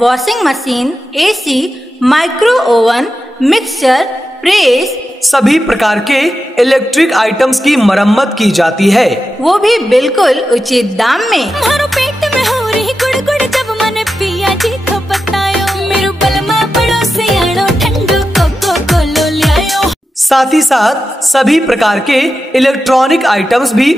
Washing machine AC micro oven mixture press सभी प्रकार के इलेक्ट्रिक आइटम्स की मरम्मत की जाती है। वो भी बिल्कुल उचित दाम में। मारो पेट में हो रही गुड़ गुड़ जब मन पिया जी को बतायो। मेरू बलमा पड़ोसी आड़ो ठंडो कोको कोलो लियायो साथ ही साथ सभी प्रकार के इलेक्ट्रॉनिक आइटम्स भी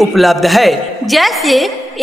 उपलब्ध है। जैसे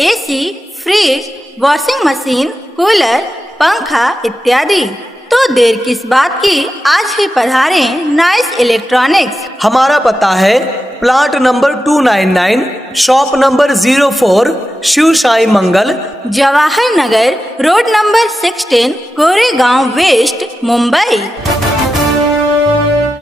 AC fridge washing machine cooler पंखा इत्यादि। तो देर किस बात की आज ही पधारे नाइस इलेक्ट्रॉनिक्स। हमारा पता है plot number 299 shop number 04 Shiv Sai Mangal. Jawahar Nagar road number 16 Goregaon west Mumbai.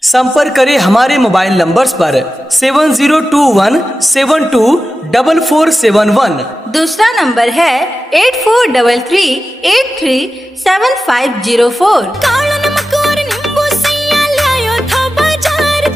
संपर्क करें हमारे मोबाइल नंबर्स पर seven zero two one seven two double four seven one. दूसरा नंबर है eight four double three eight three seven five zero four. कालो नमक और नींबू सैया लियायो था बाज़ार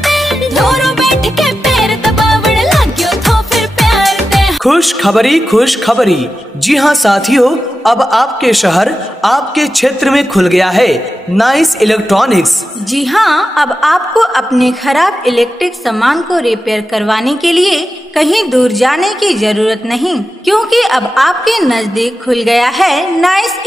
ढोरो बैठ के पैर दबावड़ लाग्यो थो फिर प्यार खुश खबरी खुश खबरी। जी हाँ साथियों अब आपके शहर आपके क्षेत्र में खुल गया है। नाइस इलेक्ट्रॉनिक्स जी हाँ अब आपको अपने खराब इलेक्ट्रिक सामान को रिपेयर करवाने के लिए कहीं दूर जाने की ज़रूरत नहीं, क्योंकि अब आपके नज़दीक खुल गया है नाइस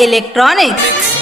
इलेक्ट्रॉनिक्स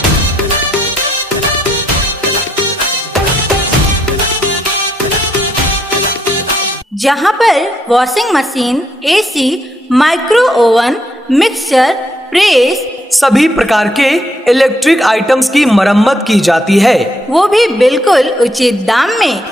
जहाँ पर washing machine AC micro oven mixture press सभी प्रकार के इलेक्ट्रिक आइटम्स की मरम्मत की जाती है। वो भी बिल्कुल उचित दाम में।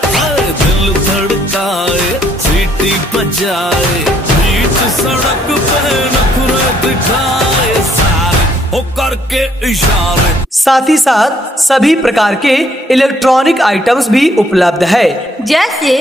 दिल धड़काए सीटी बजाए बीच सड़क पे नखरे दिखाए सारे हो करके इशारे। साथ ही साथ सभी प्रकार के इलेक्ट्रॉनिक आइटम्स भी उपलब्ध है। जैसे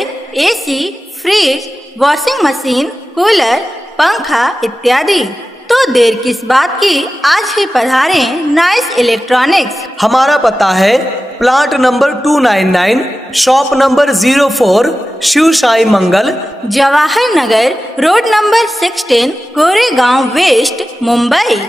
AC fridge washing machine cooler पंखा इत्यादि। तो देर किस बात की आज ही पधारे नाइस इलेक्ट्रॉनिक्स। हमारा पता है plot number 299 shop number 04 Shiv Sai Mangal. Jawahar Nagar road number 16 Goregaon west Mumbai.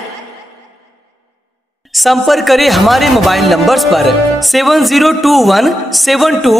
संपर्क करें हमारे मोबाइल नंबर्स पर seven zero two one seven two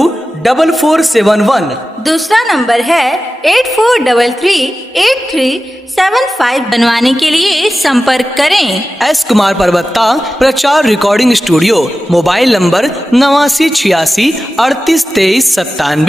double four seven one दूसरा नंबर है eight four double three eight three seven five बनवाने के लिए संपर्क करें। एस कुमार पर्वत्ता प्रचार रिकॉर्डिंग स्टूडियो मोबाइल नंबर नवासी छियासी अड़तीस तेईस सत्तानवे।